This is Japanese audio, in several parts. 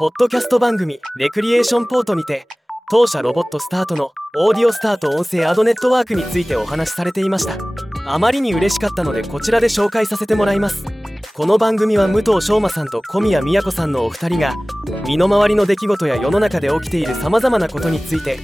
ポッドキャスト番組「レクリエーションポート」にて当社ロボットスタートのオーディオスタート音声アドネットワークについてお話しされていました。あまりに嬉しかったのでこちらで紹介させてもらいます。この番組は武藤翔馬さんと小宮宮子さんのお二人が身の回りの出来事や世の中で起きているさまざまなことについて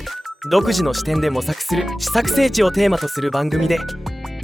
独自の視点で模索する試作聖地をテーマとする番組で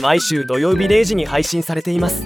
毎週土曜日0時に配信されています。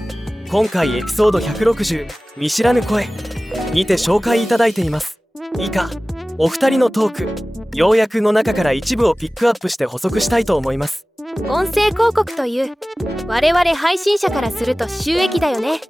今回エピソード160見知らぬ声。にて紹介いただいています。以下お二人のトーク要約の中から一部をピックアップして補足したいと思います。音声広告という我々配信者からすると収益だよね。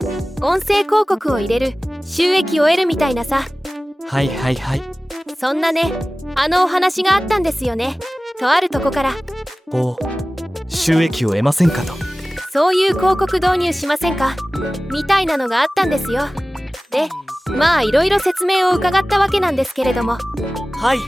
音声広告を入れる収益を得るみたいなさ。はいはいはい。そんなねあのお話があったんですよね。とあるとこから。お収益を得ませんかと。そういう広告導入しませんか？みたいなのがあったんですよ。でまあいろいろ説明を伺ったわけなんですけれども。はい。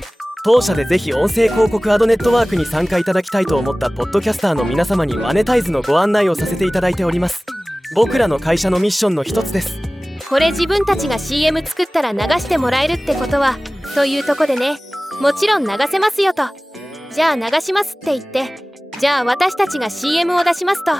当社でぜひ音声広告アドネットワークに参加いただきたいと思ったポッドキャスターの皆様にマネタイズのご案内をさせていただいております。僕らの会社のミッションの一つです。これ自分たちが CM 作ったら流してもらえるってことはというとこでね。もちろん流せますよと。じゃあ流しますって言って。じゃあ私たちが CM を出しますと。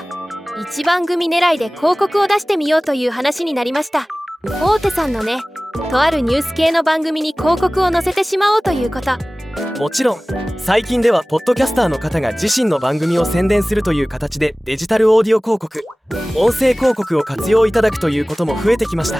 一番組狙いで広告を出してみようという話になりました大手さんのねとあるニュース系の番組に広告を載せてしまおうということ。もちろん最近ではポッドキャスターの方が自身の番組を宣伝するという形でデジタルオーディオ広告音声広告を活用いただくということも増えてきました。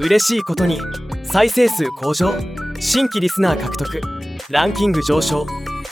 嬉しいことに再生数向上新規リスナー獲得ランキング上昇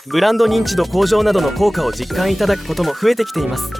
ブランド認知度向上などの効果を実感いただくことも増えてきています。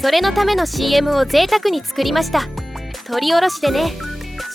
それのための CM を贅沢に作りました。取り下ろしでね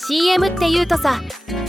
CM って言うとさ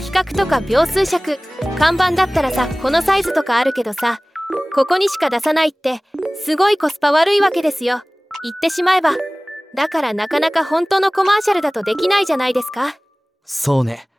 企画とか秒数尺看板だったらさこのサイズとかあるけどさここにしか出さないってすごいコスパ悪いわけですよ。言ってしまえばだからなかなか本当のコマーシャルだとできないじゃないですか。そうね。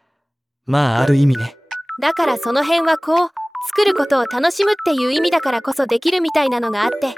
まあある意味ね。だからその辺はこう作ることを楽しむっていう意味だからこそできるみたいなのがあって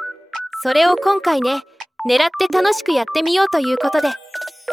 それを今回ね狙って楽しくやってみようということで。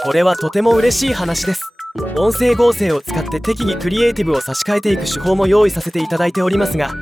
これはとても嬉しい話です音声合成を使って適宜クリエイティブを差し替えていく手法も用意させていただいておりますが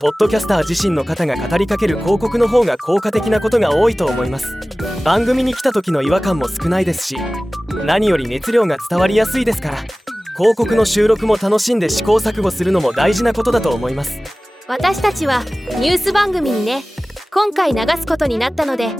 ポッドキャスター自身の方が語りかける広告の方が効果的なことが多いと思います。番組に来た時の違和感も少ないですし何より熱量が伝わりやすいですから広告の収録も楽しんで試行錯誤するのも大事なことだと思います。私たちはニュース番組にね今回流すことになったので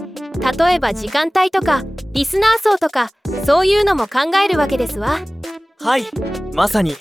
例えば時間帯とかリスナー層とかそういうのも考えるわけですわ。はいまさに。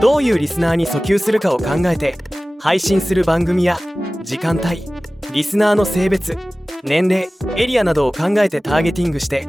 どういうリスナーに訴求するかを考えて配信する番組や時間帯リスナーの性別年齢エリアなどを考えてターゲティングして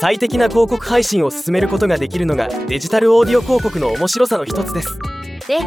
最適な広告配信を進めることができるのがデジタルオーディオ広告の面白さの一つです。で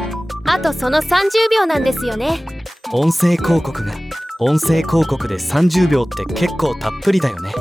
あとその30秒なんですよね。音声広告が音声広告で30秒って結構たっぷりだよね。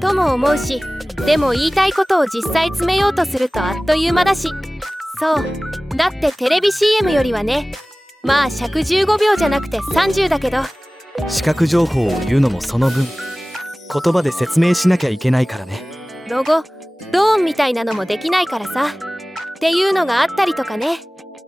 とも思うしでも言いたいことを実際詰めようとするとあっという間だし。そう。だってテレビ CM よりはね。まあ尺15秒じゃなくて30だけど。視覚情報を言うのもその分。言葉で説明しなきゃいけないからね。ロゴドーンみたいなのもできないからさ。っていうのがあったりとかね。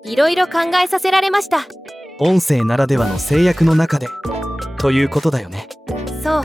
いろいろ考えさせられました。音声ならではの制約の中で。ということだよね。そう。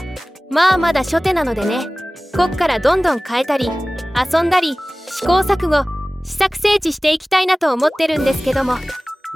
まあまだ初手なのでねこっからどんどん変えたり遊んだり試行錯誤試作整地していきたいなと思ってるんですけども。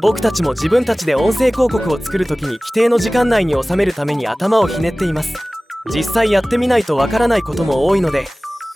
僕たちも自分たちで音声広告を作る時に規定の時間内に収めるために頭をひねっています。実際やってみないとわからないことも多いので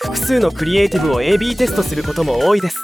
複数のクリエイティブを AB テストすることも多いです。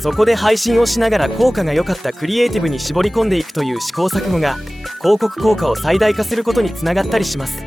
そこで配信をしながら効果が良かったクリエイティブに絞り込んでいくという試行錯誤が広告効果を最大化することにつながったりします。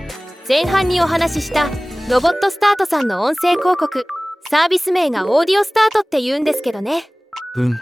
前半にお話ししたロボットスタートさんの音声広告。サービス名がオーディオスタートって言うんですけどね。うん。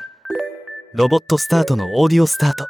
ロボットスタートのオーディオスタート。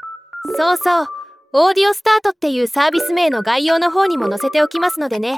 そうそう。オーディオスタートっていうサービス名の概要の方にも載せておきますのでね。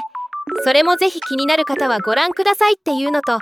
それもぜひ気になる方はご覧くださいっていうのと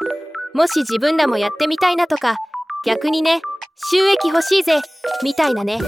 もし自分らもやってみたいなとか逆にね収益欲しいぜみたいなね。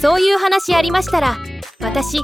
そういう話ありましたら私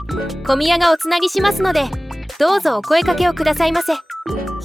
小宮がおつなぎしますのでどうぞお声かけをくださいませ。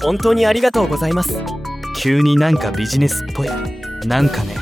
本当にありがとうございます。急になんかビジネスっぽい。なんかね。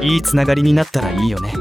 いいつながりになったらいいよね。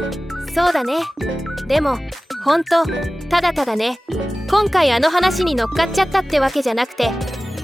そうだね。でもほんとただただね。今回あの話に乗っかっちゃったってわけじゃなくて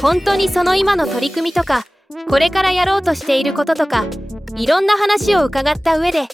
本当にその今の取り組みとかこれからやろうとしていることとかいろんな話を伺った上で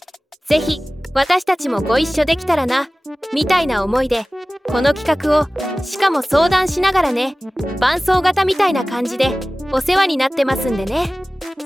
是非私たちもご一緒できたらなみたいな思いでこの企画をしかも相談しながらね伴奏型みたいな感じでお世話になってますんでね。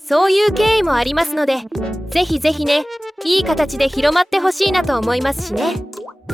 そういう経緯もありますのでぜひぜひねいい形で広まってほしいなと思いますしね。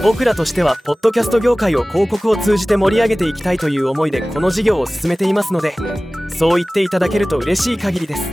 僕らとしてはポッドキャスト業界を広告を通じて盛り上げていきたいという思いでこの事業を進めていますのでそう言っていただけると嬉しい限りです。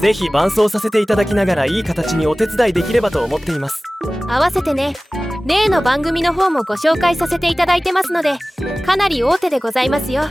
ぜひ伴走させていただきながらいい形にお手伝いできればと思っています。合わせてね。例の番組の方もご紹介させていただいてますのでかなり大手でございますよ。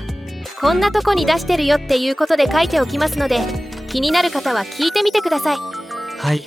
こんなとこに出してるよっていうことで書いておきますので気になる方は聞いてみてください。はい。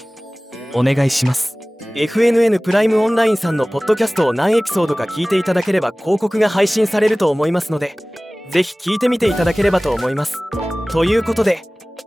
お願いします。FNN プライムオンラインさんのポッドキャストを何エピソードか聞いていただければ広告が配信されると思いますのでぜひ聞いてみていただければと思います。ということで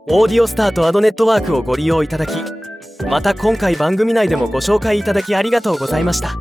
オーディオスターとアドネットワークをご利用いただきまた今回番組内でもご紹介いただきありがとうございました。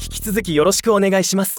引き続きよろしくお願いします。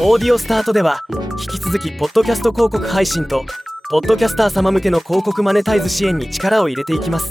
オーディオスタートでは引き続きポッドキャスト広告配信とポッドキャスター様向けの広告マネタイズ支援に力を入れていきます。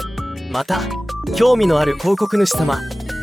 また興味のある広告主様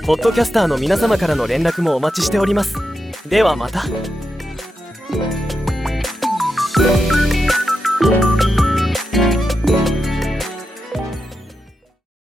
ポッドキャスターの皆様からの連絡もお待ちしております。ではまた。